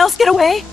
Else get away?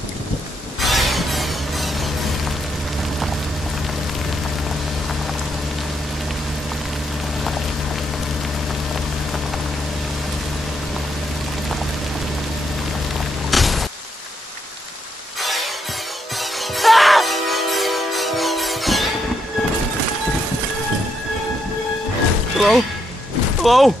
Hello?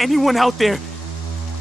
Anyone out there?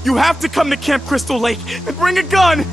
You have to come to Camp Crystal Lake and bring a gun!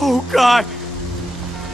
Oh god!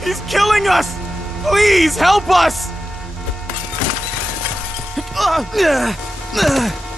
He's killing us! Please help us! Please, no! It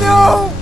actually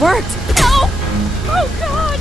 worked! No! Oh god!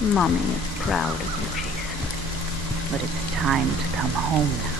Mommy is proud of you, Jason. But it's time to come home now.